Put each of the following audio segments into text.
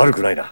悪くないな。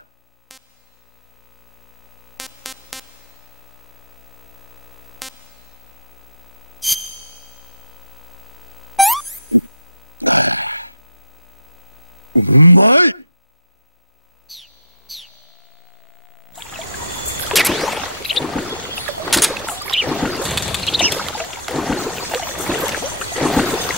うまい。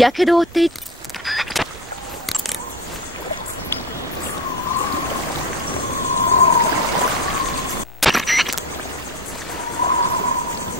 やけどを負ってい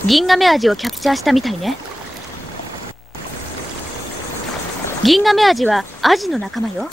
銀亀アジをキャプチャーしたみたいね。銀亀アジはアジの仲間よ。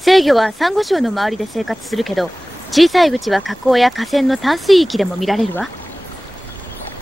制御はサンゴ礁の周りで生活するけど小さい口は河口や河川の淡水域でも見られるわ。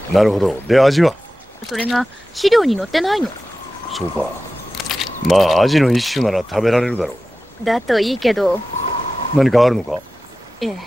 なるほど。で味は？それが資料に載ってないのそうか。まあアジの一種なら食べられるだろだといいけど。う何かあるのか？ええ。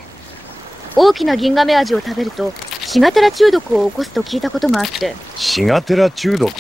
大きな銀亀アジを食べるとシガテラ中毒を起こすと聞いたことがあって。シガテラ中毒？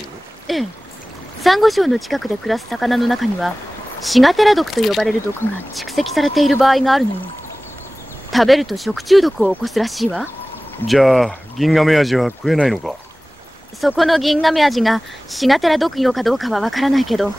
ええ。サンゴ礁の近くで暮らす魚の中にはシガテラ毒と呼ばれる毒が蓄積されている場合があるのよ。食べると食中毒を起こすらしいわ。じゃあ銀亀アジは食えないのか？そこの銀亀アジがシガテラ毒魚かどうかはわからないけど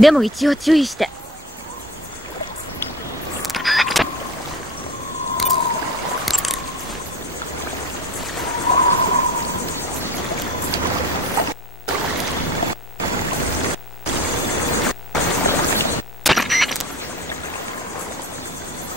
でも一応注意して。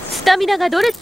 スタミナがどれ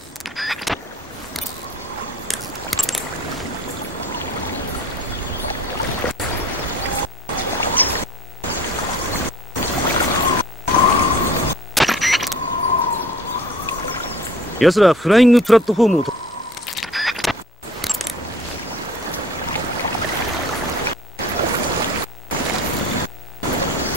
奴らフライングプラットフォームをと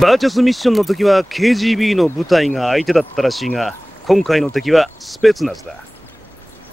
バーチャスミッションの時は KGB の部隊が相手だったらしいが今回の敵はスペツナズだ。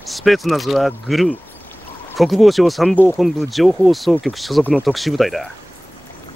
スペツナズはグルー。国防省参謀本部情報総局所属の特殊部隊だ。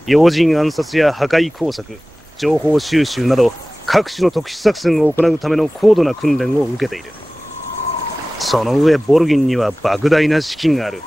要人暗殺や破壊工作情報収集など各種の特殊作戦を行うための高度な訓練を受けている。その上ボルギンには莫大な資金がある。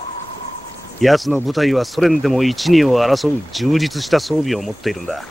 奴の部隊はソ連でも一二を争う充実した装備を持っているんだ。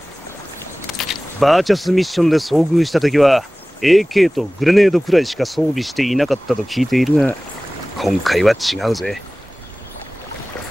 バーチャスミッションで遭遇した敵は AK とグレネードくらいしか装備していなかったと聞いているが今回は違うぜ。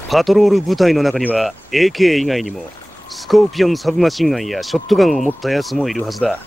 パトロール部隊の中には AK 以外にもスコーピオンサブマシンガンやショットガンを持ったやつもいるはずだ。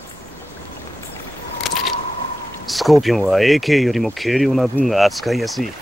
スコーピオンは AK よりも軽量な分が扱いやすい。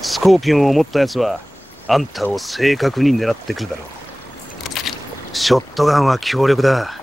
スコーピオンを持ったやつはあんたを正確に狙ってくるだろう。ショットガンは強力だ。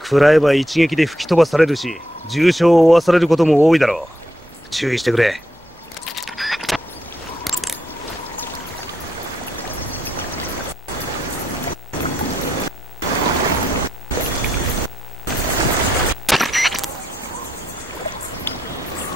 食らえば一撃で吹き飛ばされるし重傷を負わされることも多いだろう。注意してくれ。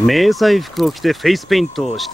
迷彩服を着てフェイスペイントをし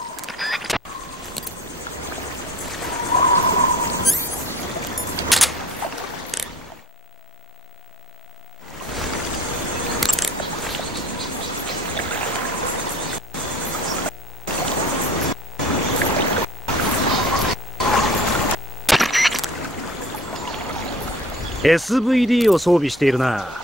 SVD を装備しているな。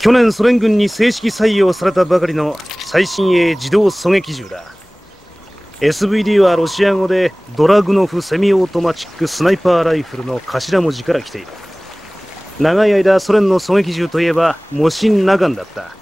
去年ソ連軍に正式採用されたばかりの最新鋭自動狙撃銃だ。SVD はロシア語でドラグノフセミオートマチックスナイパーライフルの頭文字から来ている。長い間ソ連の狙撃銃といえばモシンナガンだった。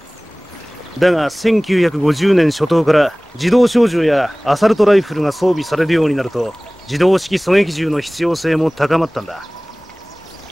だが1950年初頭から自動小銃やアサルトライフルが装備されるようになると自動式狙撃銃の必要性も高まったんだ。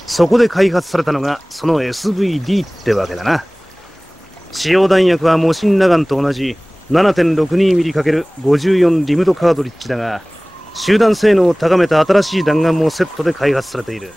そこで開発されたのがその SVD ってわけだな。使用弾薬はモシンナガンと同じ 7.62mm×54 リムドカードリッジだが集団性能を高めた新しい弾丸もセットで開発されている。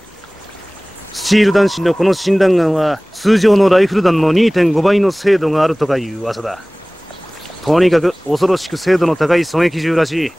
スチール弾子のこの新弾丸は通常のライフル弾の2.5倍の精度があるとかいう噂だ。とにかく恐ろしく精度の高い狙撃銃らしい。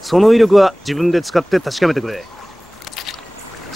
その威力は自分で使って確かめてくれ。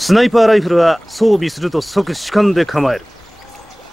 スナイパーライフルは装備すると即主観で構える。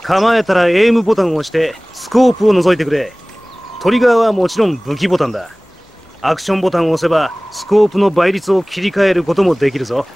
構えたらエイムボタンを押してスコープを覗いてくれ。トリガーはもちろん武器ボタンだ。アクションボタンを押せばスコープの倍率を切り替えることもできるぞ。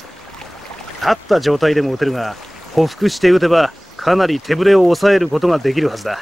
立った状態でも撃てるが匍匐して撃てばかなり手ぶれを抑えることができるはずだ。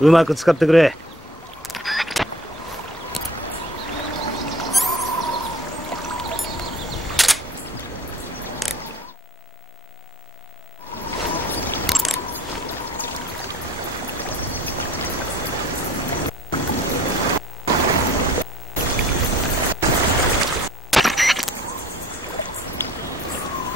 うまく使ってくれ。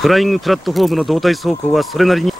フライングプラットフォームの胴体走行はそれなりに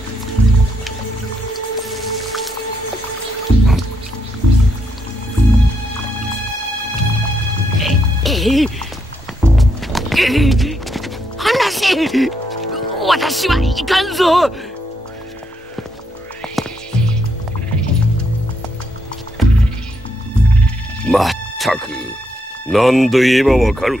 何度言えばわかる？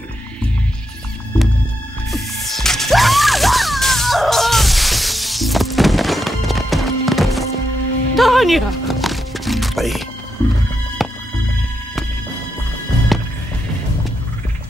ダーニャはい。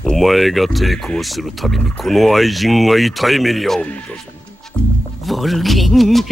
お前が抵抗するたびにこの愛人が痛い目に遭うんだぞ。ボルギン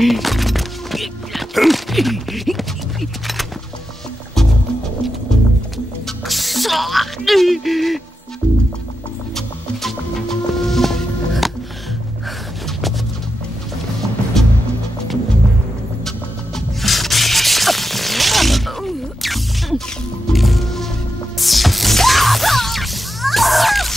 くそ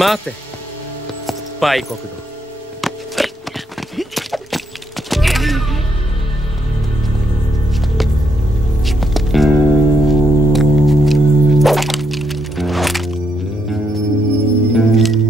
待て。売国道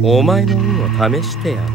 お前の運を試してや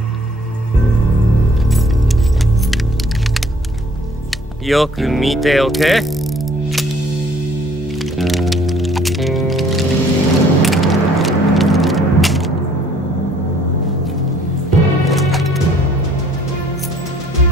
る。よく見ておけ。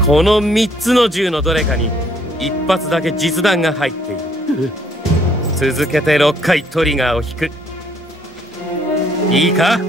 この3つの銃のどれかに一発だけ実弾が入っている。続けて6回トリガーを引く。いいか？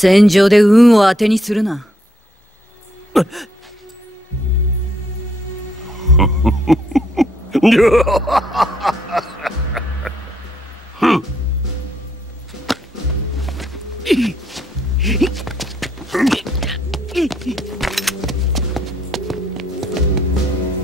戦場で運を当てにするな。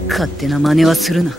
勝手な真似はするな。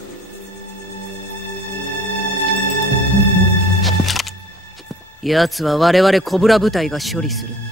奴は我々コブラ部隊が処理する。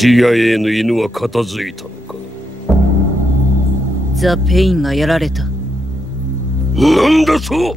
CIA の犬は片付いたのか？ザ・ペインがやられた。なんだそう？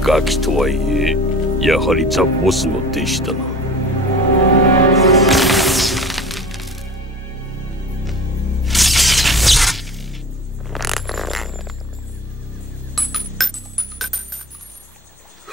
ガキとはいえやはりザ・ボスの弟子だな。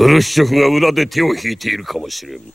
ルシチョフが裏で手を引いているかもしれん。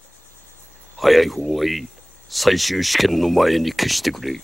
早い方がいい。最終試験の前に消してくれ。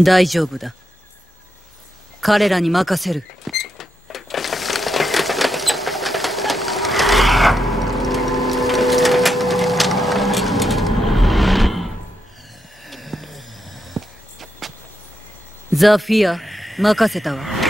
大丈夫だ。彼らに任せる。ザ・フィア任せたわ。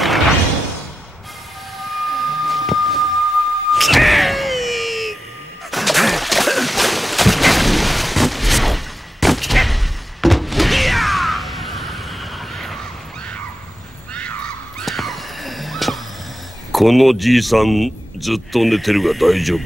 このじいさんずっと寝てるが大丈夫か？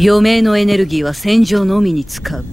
余命のエネルギーは戦場のみに使う。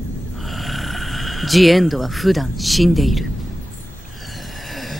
ジエンドは普段死んでいる。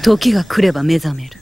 時が来れば目覚める。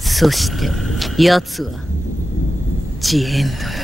そして奴はジエンド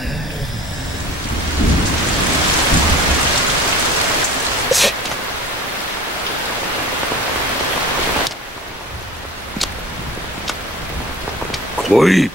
だ来い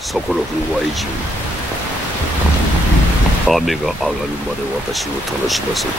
ソコロフの愛人雨が上がるまで私を楽しませる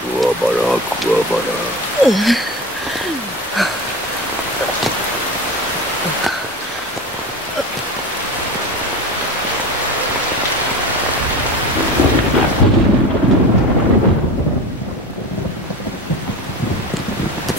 クワバラクワバラ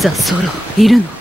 ザ・ソロいるの？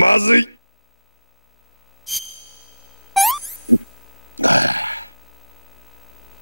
まずい。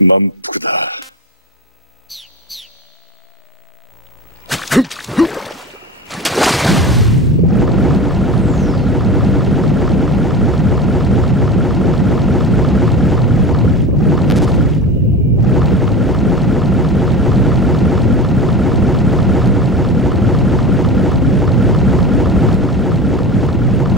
満腹だ。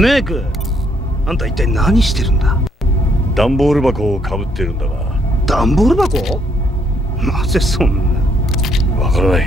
スネーク。あんた一体何してるんだ？段ボール箱をかぶってるんだが。段ボール箱？なぜそんな？わからない。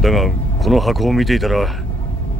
だがこの箱を見ていたら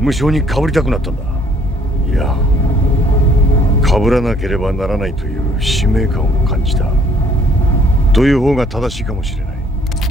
無性にかぶりたくなったんだ。いやかぶらなければならないという使命感を感じた。という方が正しいかもしれない。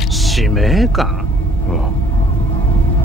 使命感？あ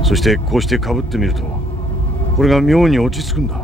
あそしてこうしてかぶってみるとこれが妙に落ち着くんだ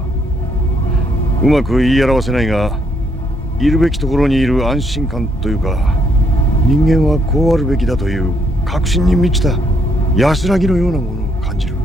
うまく言い表せないがいるべきところにいる安心感というか人間はこうあるべきだという確信に満ちた安らぎのようなものを感じる。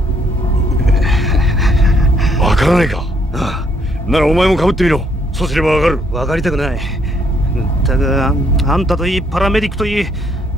わからないか。あならお前もかぶってみろ。そうすればわかる。あ分かりたくない。だがああんたといいパラメディックといい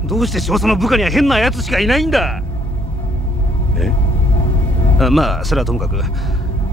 どうして少佐の部下には変なやつしかいないんだ。え？あまあそれはともかく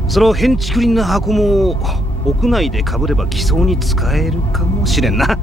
その変竹林な箱も屋内でかぶれば偽装に使えるかもしれんな。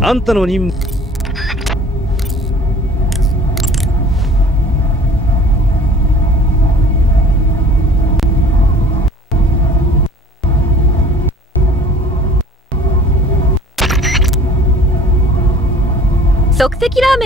あんたの任務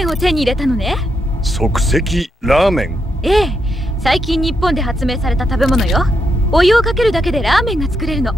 メンを手に入れたのね。即席ラーメン。ええ最近日本で発明された食べ物よ。お湯をかけるだけでラーメンが作れるの。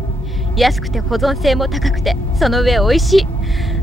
安くて保存性も高くてその上美味しい。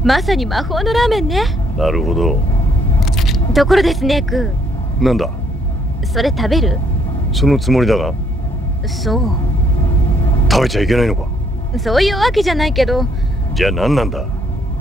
まさに魔法のラーメンね。なるほど。ところでスネー。クなんだ？それ食べる？そのつもりだが？そ食べちゃいけないのか？うそういうわけじゃないけど。じゃあ何なんだ？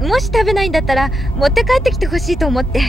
もし食べないんだったら持って帰ってきてほしいと思って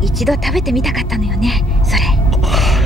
一度食べてみたかったのよねそれ。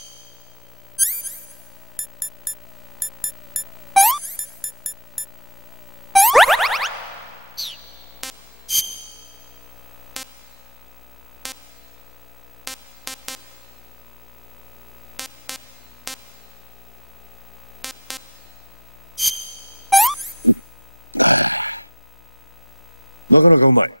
なかなかうまい。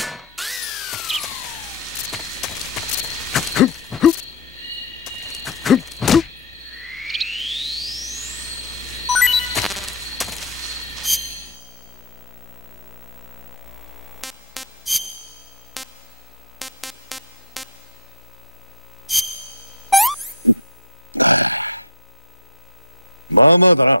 まあまあだな。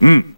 うん。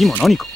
今何か？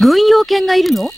軍用犬がいるの？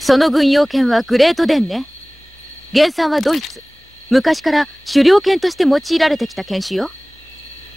その軍用犬はグレートデンね。原産はドイツ。昔から狩猟犬として用いられてきた犬種よ。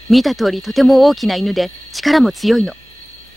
見た通りとても大きな犬で力も強いの。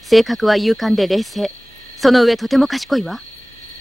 性格は勇敢で冷静。その上とても賢いわ。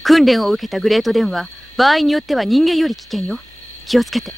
訓練を受けたグレートデンは場合によっては人間より危険よ。気をつけて。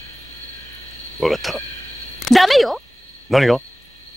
わかったダメよ何が？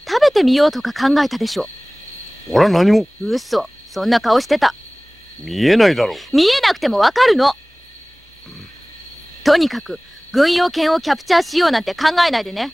食べてみようとか考えたでしょ。俺は何も嘘。そんな顔してた。見えないだろう見えなくてもわかるの。とにかく、軍用犬をキャプチャーしようなんて考えないでね。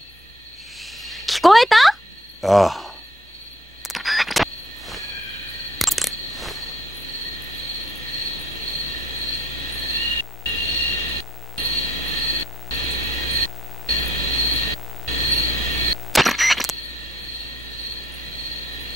聞こえた？ああ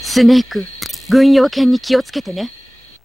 スネーク、軍用犬に気をつけてね。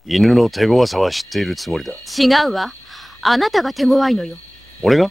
犬の手強さは知っているつもりだ違うわ。あなたが手強いのよ。俺が？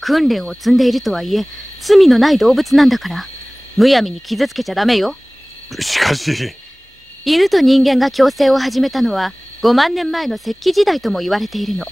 訓練を積んでいるとはいえ、罪のない動物なんだから、むやみに傷つけちゃダメよ。しかし犬と人間が共生を始めたのは、5万年前の石器時代とも言われているの。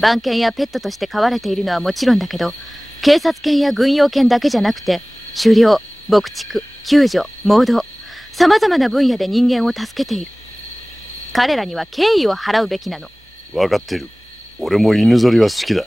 番犬やペットとして飼われているのはもちろんだけど、警察犬や軍用犬だけじゃなくて、狩猟、牧畜、救助、盲導、様々な分野で人間を助けている。彼らには敬意を払うべきなの。分かっている俺も犬ぞりは好きだ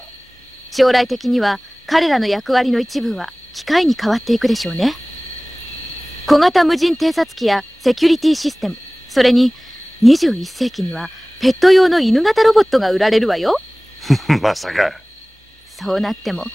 将来的には彼らの役割の一部は機械に変わっていくでしょうね。小型無人偵察機やセキュリティシステム、それに21世紀にはペット用の犬型ロボットが売られるわよ。まさかそうなっても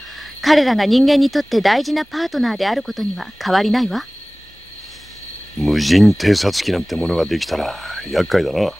彼らが人間にとって大事なパートナーであることには変わりないわ。無人偵察機なんてものができたら厄介だな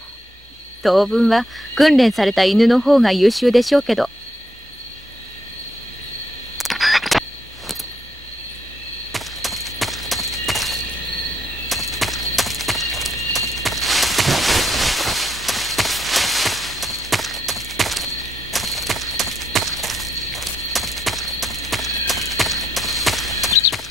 当分は訓練された犬の方が優秀でしょうけど。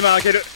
今開ける。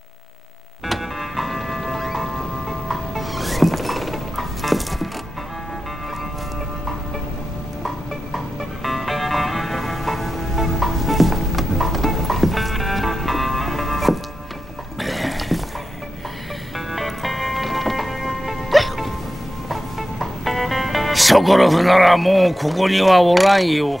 ならもうここにはおらんよ。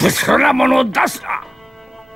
ぶつからものを出すな。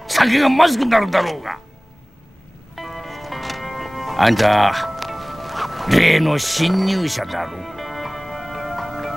酒がまずくなるだろうが。あんた例の侵入者だろ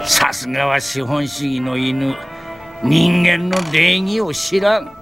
さすがは資本主義の犬。人間の礼儀を知らん。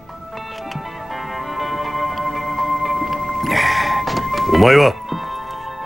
お前は？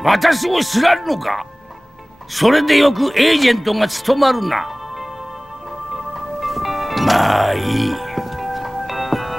私を知らんのか？それでよくエージェントが務まるな。まあいい。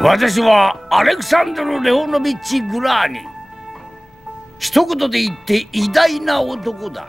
私はアレクサンドル・レオノビッチ・グラーニ。一言で言って偉大な男だ。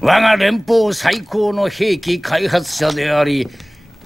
我が連邦最高の兵器開発者であり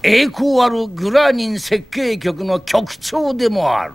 栄光あるグラーニン設計局の局長でもある。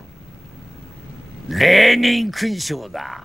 レーニン勲章だ。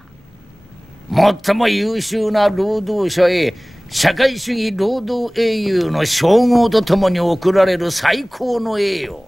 最も優秀な労働者へ社会主義労働英雄の称号とともに贈られる最高の栄誉。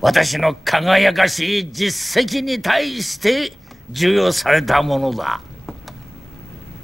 私の輝かしい実績に対して授与されたものだ。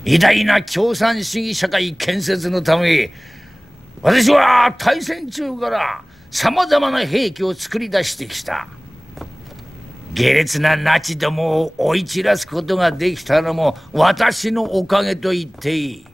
偉大な共産主義社会建設のため私は大戦中からさまざまな兵器を作り出してきた。下劣なナチどもを追い散らすことができたのも私のおかげと言っていい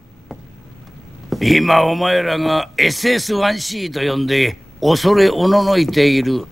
今お前らが SS1C と呼んで恐れおののいている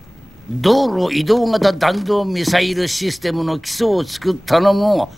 道路移動型弾道ミサイルシステムの基礎を作ったのも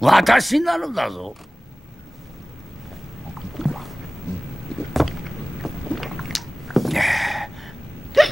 私なのだぞ。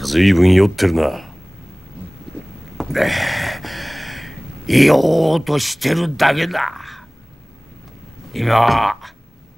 随分酔ってるな言おうとしてるだけだ。今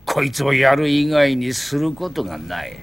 こいつをやる以外にすることがない。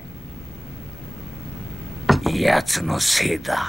奴のせいだ。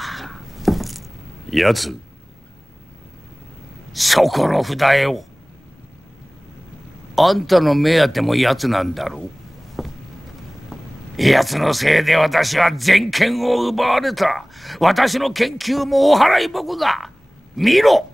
奴？ソコロフだよあんたの目当ても奴なんだろう奴のせいで私は全権を奪われた。私の研究もお払い箱だ見ろ。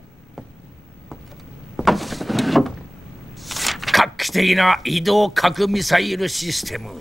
画期的な移動核ミサイルシステム。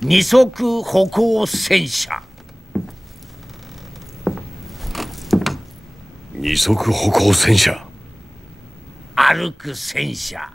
二足歩行戦車。二足歩行戦車。歩く戦車。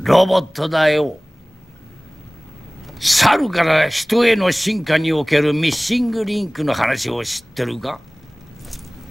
ロボットだよ猿から人への進化におけるミッシングリンクの話を知ってるか？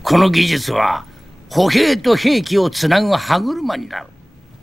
この技術は歩兵と兵器をつなぐ歯車になる。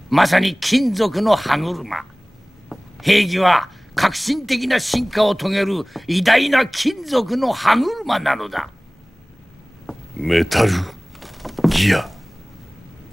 まさに金属の歯車。兵器は革新的な進化を遂げる偉大な金属の歯車なのだ。メタルギア。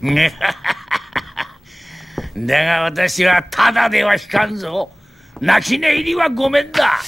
ね だが私はただでは引かんぞ泣き寝入りはごめんだ。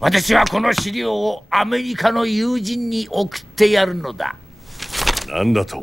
私はこの資料をアメリカの友人に送ってやるのだ。何だと？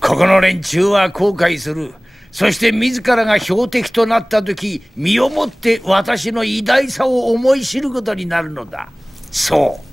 ここの連中は後悔する。そして自らが標的となった時身をもって私の偉大さを思い知ることになるのだ。そう。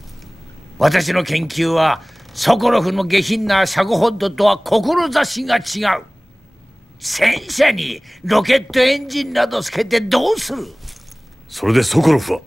私の研究はソコロフの下品なシャゴホッドとは志が違う戦車にロケットエンジンなどつけてどうする？それでソコロフは？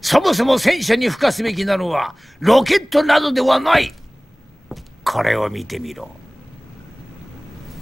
そもそも戦車に付加すべきなのはロケットなどではない。これを見てみろ。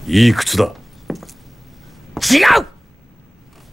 いい靴だ。違う！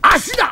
足だ！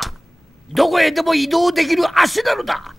どこへでも移動できる足なのだ！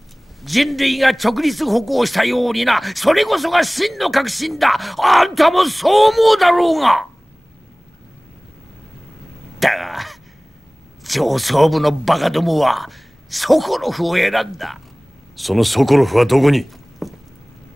人類が直立歩行したようにな。それこそが真の革新だ。あんたもそう思うだろうがだが上層部のバカどもはソコロフを選んだ。そのソコロフはどこに？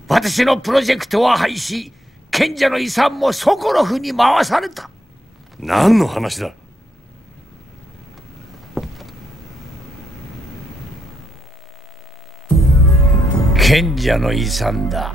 私のプロジェクトは廃止。賢者の遺産もソコロフに回された。何の話だ？賢者の遺産だ。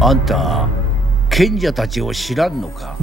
あんた賢者たちを知らんのか？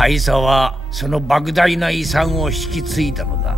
大佐はその莫大な遺産を引き継いだのだ。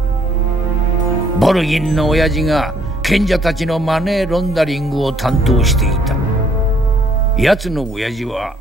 ボルギンの親父が賢者たちのマネーロンダリングを担当していた。奴の親父は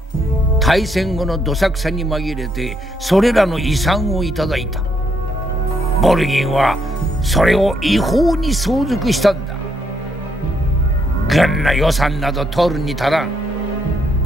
大戦後のどさくさに紛れてそれらの遺産をいただいた。ボルギンはそれを違法に相続したんだ。軍の予算など取るに足らん。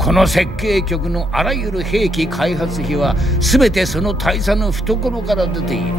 この設計局のあらゆる兵器開発費は全てその大佐の懐から出ている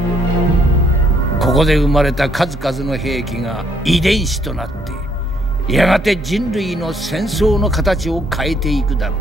ここで生まれた数々の兵器が遺伝子となってやがて人類の戦争の形を変えていくだろ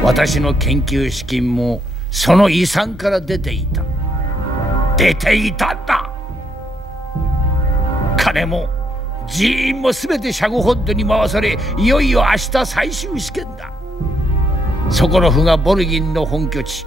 う。私の研究資金もその遺産から出ていた。出ていたんだ金も人員も全てシャゴホッドに回されいよいよ明日最終試験だ。ソコロフがボルギンの本拠地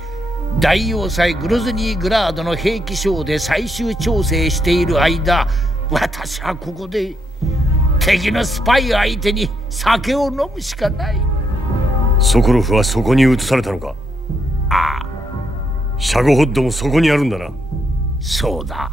大要塞グロズニーグラードの兵器省で最終調整している間私はここで敵のスパイ相手に酒を飲むしかない。ソコロフはそこに移されたのか？ああ。シャゴホッドもそこにあるんだな。そうだ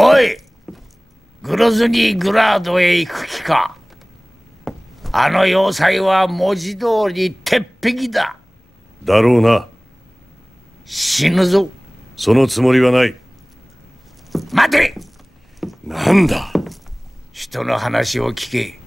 おいグロズニーグラードへ行く気か。あの要塞は文字通り鉄壁だ。だろうな。死ぬぞ。そのつもりはない。待て。なんだ。人の話を聞け。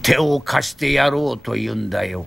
手を貸してやろうと言うんだよ。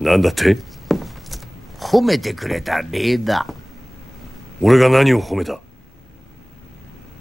なんだって？褒めてくれた礼だ。俺が何を褒めた？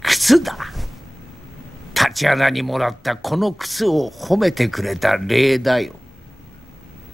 靴だ。立ち穴にもらったこの靴を褒めてくれた礼だよ。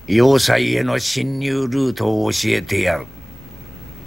要塞への侵入ルートを教えてやる。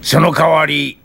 その代わり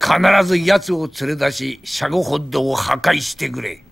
必ず奴を連れ出しシャゴホッドを破壊してくれ。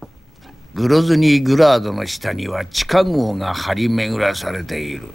グロズニーグラードの下には地下壕が張り巡らされている。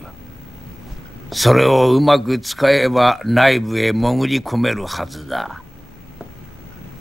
それをうまく使えば内部へ潜り込めるはずだ。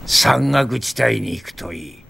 山岳地帯に行くといい。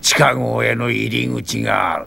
地下壕への入り口がある。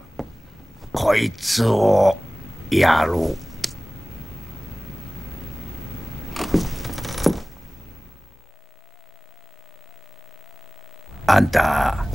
こいつをやろうあんた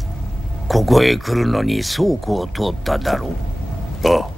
ここへ来るのに倉庫を通っただろう。ああ。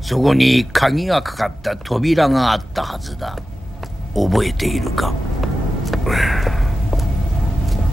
そこに鍵がかかった扉があったはずだ。覚えているか？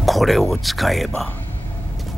これを使えば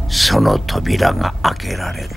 その扉が開けられる。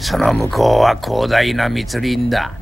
その向こうは広大な密林だ。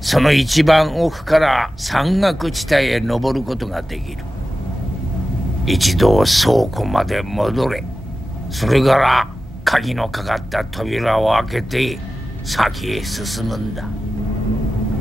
その一番奥から山岳地帯へ登ることができる。一度倉庫まで戻れ。それから鍵のかかった扉を開けて先へ進むんだ。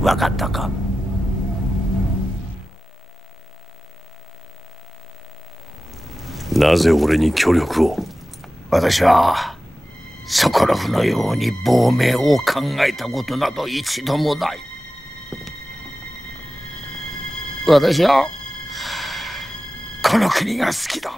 分かったか？なぜ俺に協力を？私はソコロフのように亡命を考えたことなど一度もない。私はこの国が好きだ。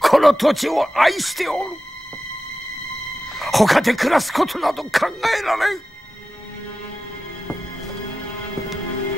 この土地を愛しておる。他で暮らすことなど考えられん。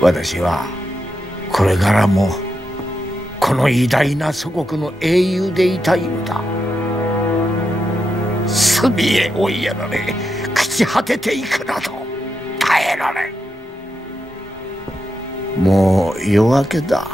私はこれからもこの偉大な祖国の英雄でいたいのだ。隅へ追いやられ朽ち果てていくなど耐えられもう夜明けだ。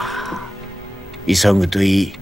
急ぐといい。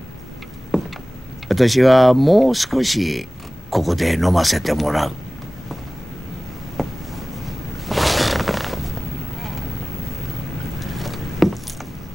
私はもう少しここで飲ませてもらう。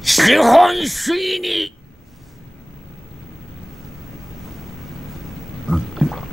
資本主義に Thank you.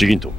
シギント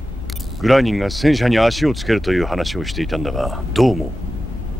グラーニンが戦車に足をつけるという話をしていたんだがどう思う？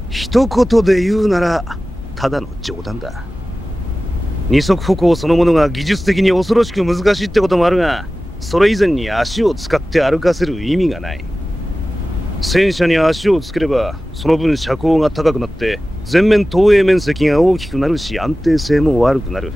一言で言うならただの冗談だ。二足歩行そのものが技術的に恐ろしく難しいってこともあるがそれ以前に足を使って歩かせる意味がない。戦車に足をつければその分車高が高くなって全面投影面積が大きくなるし安定性も悪くなる。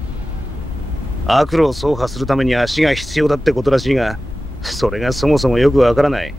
悪路を走破するために足が必要だってことらしいが それがそもそもよくわからない。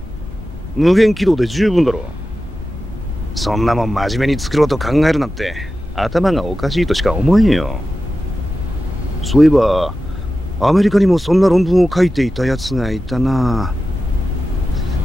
無限軌道で十分だろう。そんなもん真面目に作ろうと考えるなんて頭がおかしいとしか思えんよ。そういえばアメリカにもそんな論文を書いていたやつがいたな。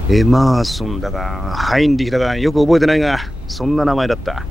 エマーソンだかハインリヒだかよく覚えてないがそんな名前だった。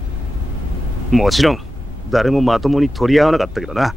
もちろん誰もまともに取り合わなかったけどな。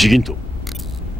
シギント。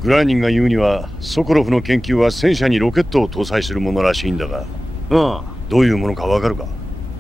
グラーニンが言うにはソコロフの研究は戦車にロケットを搭載するものらしいんだがあどういうものかわかるか？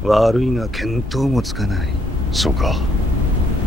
あ悪いが見当もつかない。そうか。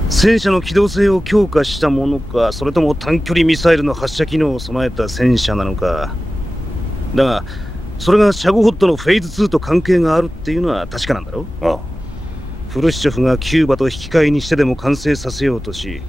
戦車の機動性を強化したものかそれとも短距離ミサイルの発射機能を備えた戦車なのか。だがそれがシャゴホットのフェーズ2と関係があるっていうのは確かなんだろああ。フルシチョフがキューバと引き換えにしてでも完成させようとし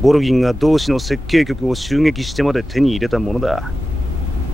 ボルギンが同志の設計局を襲撃してまで手に入れたものだ。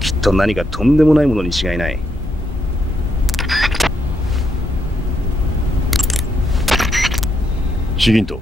きっと何かとんでもないものに違いない。シギント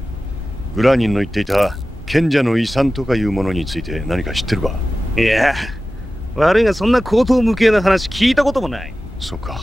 グラーニンの言っていた賢者の遺産とかいうものについて何か知ってるか？いや悪いがそんな高等無形な話聞いたこともない。そうか。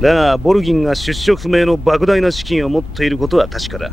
だがボルギンが出所不明の莫大な資金を持っていることは確かだ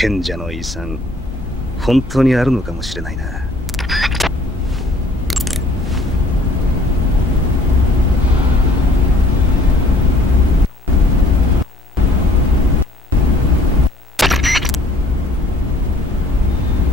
賢者の遺産本当にあるのかもしれないな。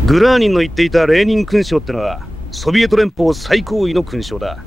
グラーニンの言っていたレーニン勲章ってのはソビエト連邦最高位の勲章だ。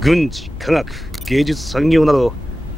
軍事科学芸術産業など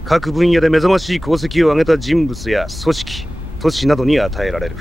各分野で目覚ましい功績を上げた人物や組織。都市などに与えられる。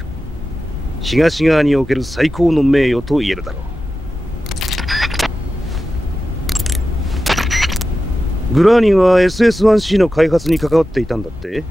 東側における最高の名誉と言えるだろう。グラーニンは SS1C の開発に関わっていたんだって。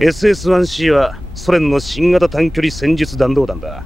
SS1C はソ連の新型短距離戦術弾道弾だ。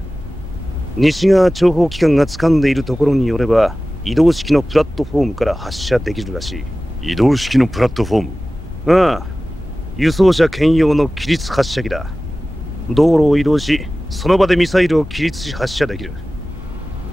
西側諜報機関が掴んでいるところによれば移動式のプラットフォームから発射できるらしい。移動式のプラットフォーム？ああ輸送車兼用の起立発射機だ。道路を移動しその場でミサイルを起立し発射できる。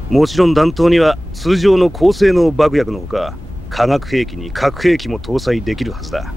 もちろん弾頭には通常の高性能爆薬のほか化学兵器に核兵器も搭載できるはずだ。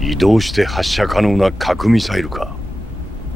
移動して発射可能な核ミサイルか。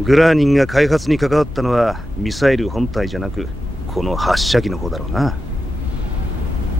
グラーニンが開発に関わったのはミサイル本体じゃなくこの発射機の方だろうな。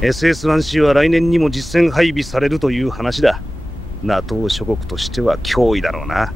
SS1C は来年にも実戦配備されるという話だ NATO 諸国としては脅威だろうな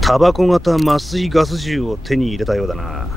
タバコ型麻酔ガス銃を手に入れたようだな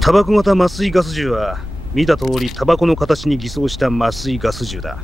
タバコ型麻酔ガス銃は見た通りタバコの形に偽装した麻酔ガス銃だ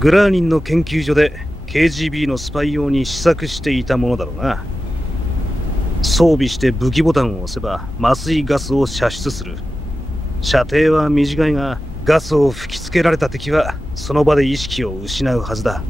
グラーニンの研究所で KGB のスパイ用に試作していたものだろうな。装備して武器ボタンを押せば麻酔ガスを射出する。射程は短いがガスを吹きつけられた敵はその場で意識を失うはずだ。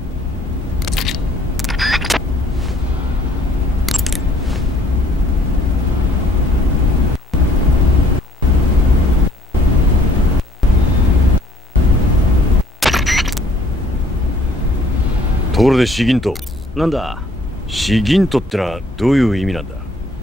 ころでシギント。なんだ？シギントってのはどういう意味なんだ？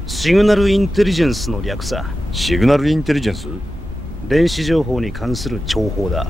シグナルインテリジェンスの略さ。シグナルインテリジェンス？電子情報に関する情報だ。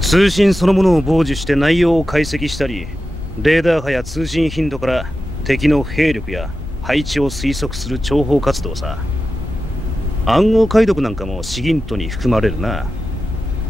通信そのものを傍受して内容を解析したりレーダー波や通信頻度から敵の兵力や配置を推測する諜報活動さ。暗号解読なんかもシギントに含まれるな。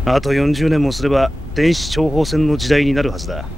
あと40年もすれば電子諜報戦の時代になるはずだ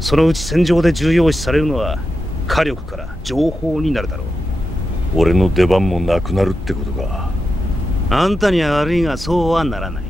そのうち戦場で重要視されるのは火力から情報になるだろう。俺の出番もなくなるってことか。あんたには悪いがそうはならない。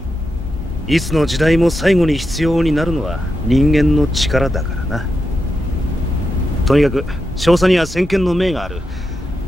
いつの時代も最後に必要になるのは人間の力だからな。とにかく少佐には先見の明がある。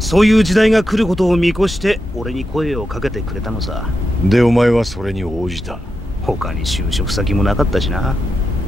そういう時代が来ることを見越して俺に声をかけてくれたのさ。でお前はそれに応じた。他に就職先もなかったしな。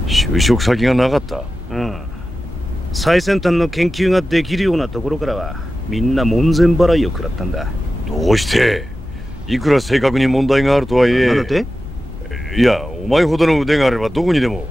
就職先がなかったうん。最先端の研究ができるようなところからはみんな門前払いを食らったんだ。どうしていくら正確に問題があるとはいえなんだって？いやお前ほどの腕があればどこにでも。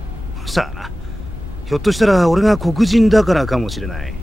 さあな。ひょっとしたら俺が黒人だからかもしれない。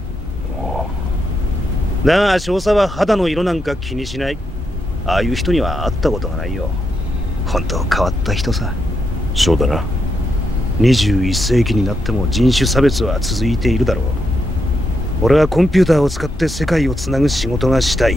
だが少佐は肌の色なんか気にしない。ああいう人には会ったことがないよ。本当変わった人さ。そうだな21世紀になっても人種差別は続いているだろう。俺はコンピューターを使って世界をつなぐ仕事がしたい。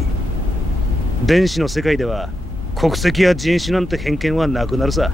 電子の世界では国籍や人種なんて偏見はなくなるさ。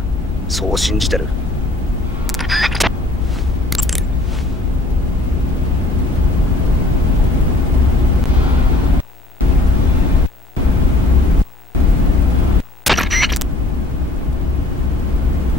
そう信じてる。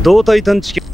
胴体探知機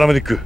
パラメディック。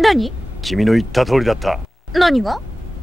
何？君の言った通りだった。何が？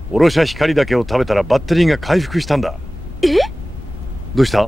おろしゃ光だけを食べたらバッテリーが回復したんだ。え？どうした？い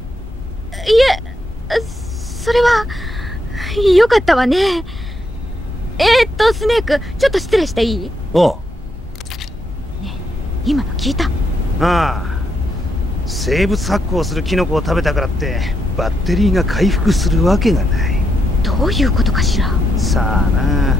えそれはよかったわね。えー、っとスネークちょっと失礼していい？ああ。今の聞いた。ああ。生物発酵するキノコを食べたからってバッテリーが回復するわけがない。どういうことかしら？さあな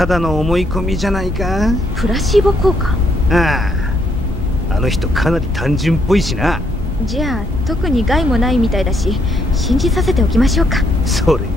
ただの思い込みじゃないか？プラシーボ効果あああの人かなり単純っぽいしな。じゃあ特に害もないみたいだし信じさせておきましょうか。それがいい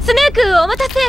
スネークお待たせ。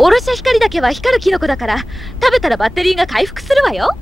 おろしゃ光だけは光るキノコだから食べたらバッテリーが回復するわよ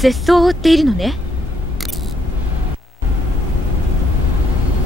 節操を追っているのね。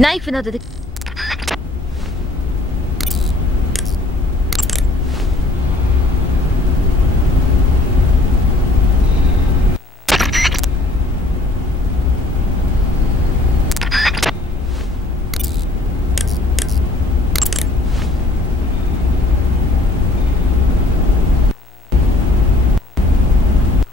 ナイフなどで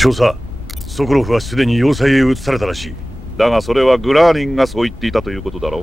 少佐ソコロフはすでに要塞へ移されたらしい。だがそれはグラーリンがそう言っていたということだろう。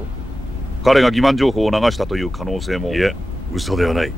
彼が欺瞞情報を流したという可能性も。いや嘘ではない。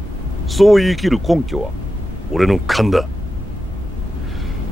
そう言い切る根拠は？俺の勘だ。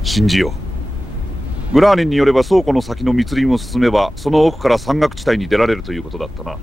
信じよう。グラーリンによれば倉庫の先の密林を進めばその奥から山岳地帯に出られるということだったな。あ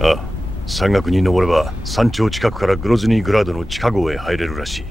あ山岳に登れば山頂近くからグロズニーグラードの地下壕へ入れるらしい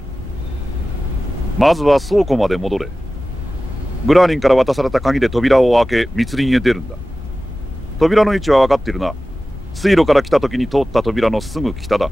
まずは倉庫まで戻れ。グラーニンから渡された鍵で扉を開け密林へ出るんだ。扉の位置は分かっているな。水路から来た時に通った扉のすぐ北だ。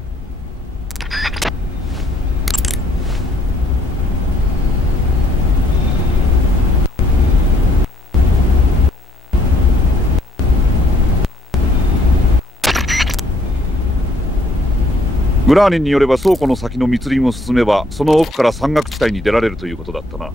グラーリンによれば倉庫の先の密林を進めばその奥から山岳地帯に出られるということだったな。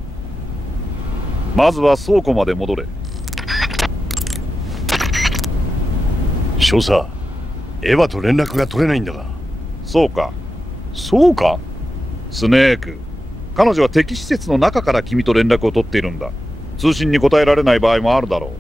まずは倉庫まで戻れ。少佐エヴァと連絡が取れないんだが。そうか。そうか？スネーク。彼女は敵施設の中から君と連絡を取っているんだ。通信に答えられない場合もあるだろ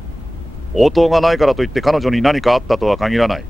う。応答がないからといって彼女に何かあったとは限らない。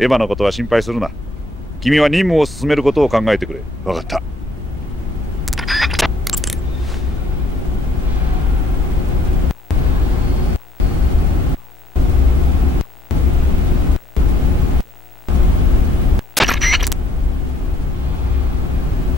エヴァのことは心配するな君は任務を進めることを考えてくれ。分かった。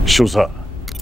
少佐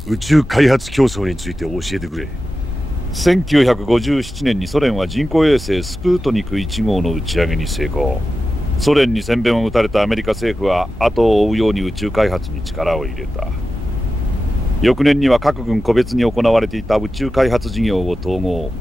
宇宙開発競争について教えてくれ。1957年にソ連は人工衛星スプートニク1号の打ち上げに成功。ソ連に先鞭を打たれたアメリカ政府は後を追うように宇宙開発に力を入れた。翌年には各軍個別に行われていた宇宙開発事業を統合。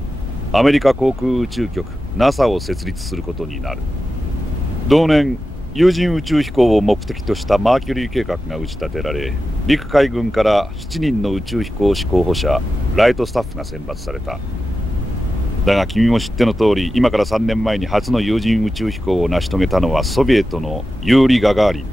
アメリカ航空宇宙局 NASA を設立することになる。同年有人宇宙飛行を目的としたマーキュリー計画が打ち立てられ陸海軍から7人の宇宙飛行士候補者ライトスタッフが選抜された。だが君も知っての通り今から3年前に初の有人宇宙飛行を成し遂げたのはソビエトのユーリ・ガガーリンだ。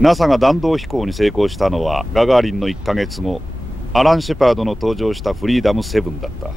NASA が弾道飛行に成功したのはガガーリンの1ヶ月後アラン・シェパードの登場したフリーダム7だった。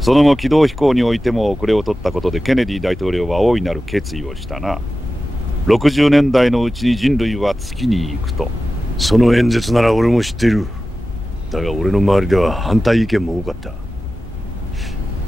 その後軌道飛行においても遅れを取ったことでケネディ大統領は大いなる決意をしたな。60年代のうちに人類は月に行くと。その演説なら俺も知っている。だが俺の周りでは反対意見も多かった。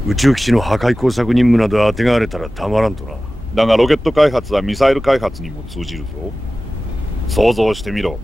宇宙基地の破壊工作任務などあてがわれたらたまらんとな。だがロケット開発はミサイル開発にも通じるぞ。想像してみろ。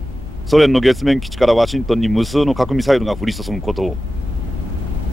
ソ連の月面基地からワシントンに無数の核ミサイルが降り注ぐことを。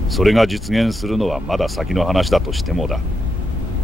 それが実現するのはまだ先の話だとしてもだ。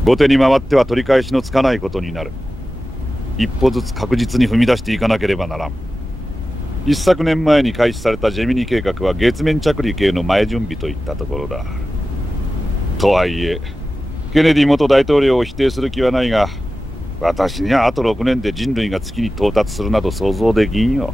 後手に回っては取り返しのつかないことになる。一歩ずつ確実に踏み出していかなければならん。一昨年前に開始されたジェミニ計画は月面着陸への前準備といったところだ。とはいえケネディ元大統領を否定する気はないが私にはあと6年で人類が月に到達するなど想像できんよ。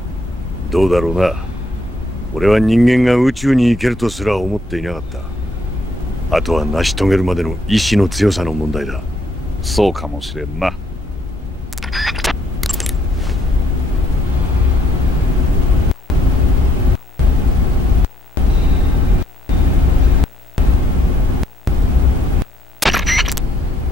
どうだろうな。俺は人間が宇宙に行けるとすら思っていなかった。あとは成し遂げるまでの意志の強さの問題だ。そうかもしれんな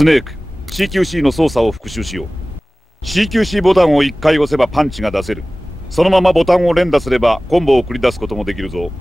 スネーク CQC の操作を復習しよう。CQC ボタンを1回押せばパンチが出せる。そのままボタンを連打すればコンボを繰り出すこともできるぞ。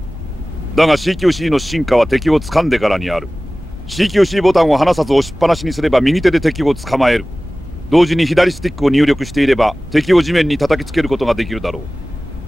だが CQC の進化は敵を掴んでからにある。CQC ボタンを離さず押しっぱなしにすれば右手で敵を捕まえる。同時に左スティックを入力していれば敵を地面に叩きつけることができるだろう。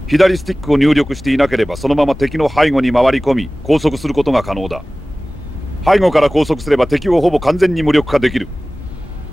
左スティックを入力していなければそのまま敵の背後に回り込み拘束することが可能だ。背後から拘束すれば敵をほぼ完全に無力化できる。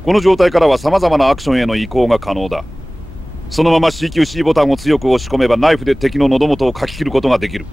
この状態からは様々なアクションへの移行が可能だ。そのまま CQC ボタンを強く押し込めばナイフで敵の喉元をかき切ることができる。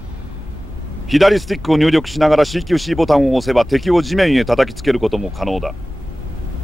左スティックを入力しながら CQC ボタンを押せば敵を地面へ叩きつけることも可能だ。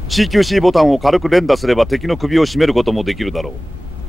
CQC ボタンを軽く連打すれば敵の首を絞めることもできるだろう。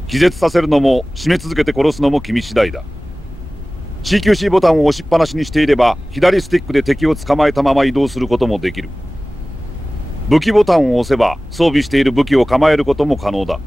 気絶させるのも締め続けて殺すのも君次第だ。CQC ボタンを押しっぱなしにしていれば左スティックで敵を捕まえたまま移動することもできる。武器ボタンを押せば装備している武器を構えることも可能だ。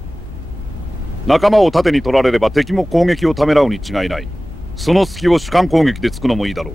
仲間を盾に取られれば敵も攻撃をためらうに違いない。その隙を主観攻撃でつくのもいいだろう。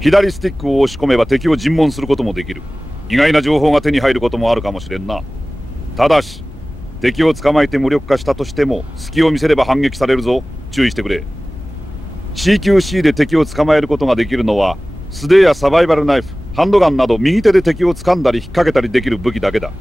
左スティックを押し込めば敵を尋問することもできる。意外な情報が手に入ることもあるかもしれんな。ただし敵を捕まえて無力化したとしても隙を見せれば反撃されるぞ。注意してくれ。CQC で敵を捕まえることができるのは素手やサバイバルナイフハンドガンなど右手で敵を掴んだり引っ掛けたりできる武器だけだ。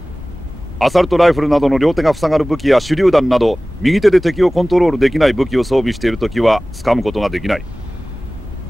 アサルトライフルなどの両手が塞がる武器や手榴弾など右手で敵をコントロールできない武器を装備している時は掴むことができない。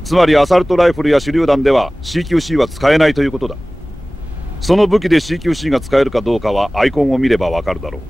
つまりアサルトライフルや手榴弾では CQC は使えないということだ。その武器で CQC が使えるかどうかはアイコンを見ればわかるだろう。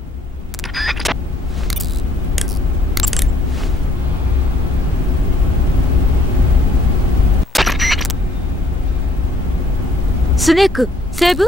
スネークセーブ？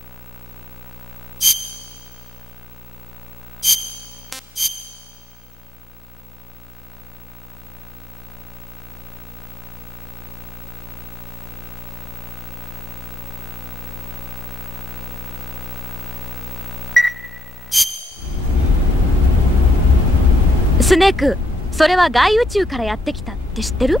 スネークそれは外宇宙からやってきたって知ってる？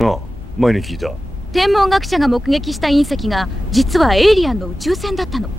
ああ前に聞いた。天文学者が目撃した隕石が実はエイリアンの宇宙船だったの。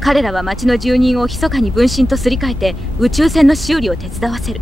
彼らは町の住人を密かに分身とすり替えて宇宙船の修理を手伝わせる。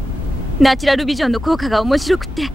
ナチュラルビジョンの効果が面白くって。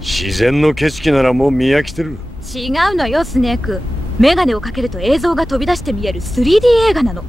自然の景色ならもう見飽きてる。違うのよスネーク。メガネをかけると映像が飛び出して見える 3D 映画なの。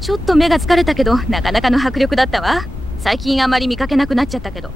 ちょっと目が疲れたけどなかなかの迫力だったわ。最近あまり見かけなくなっちゃったけど。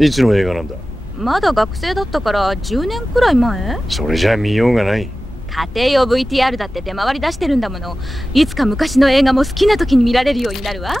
いつの映画なんだ？まだ学生だったから10年くらい前？それじゃ見ようがない。家庭用 VTR だって出回り出してるんだもの。いつか昔の映画も好きな時に見られるようになるわ。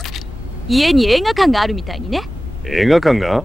家に映画館があるみたいにね。映画館が？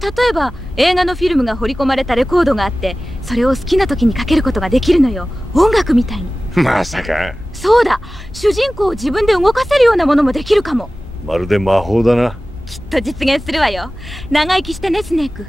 例えば映画のフィルムが彫り込まれたレコードがあってそれを好きな時にかけることができるのよ。音楽みたいに。まさか。そうだ。主人公を自分で動かせるようなものもできるかも。まるで魔法だな。きっと実現するわよ。長生きしてねスネーク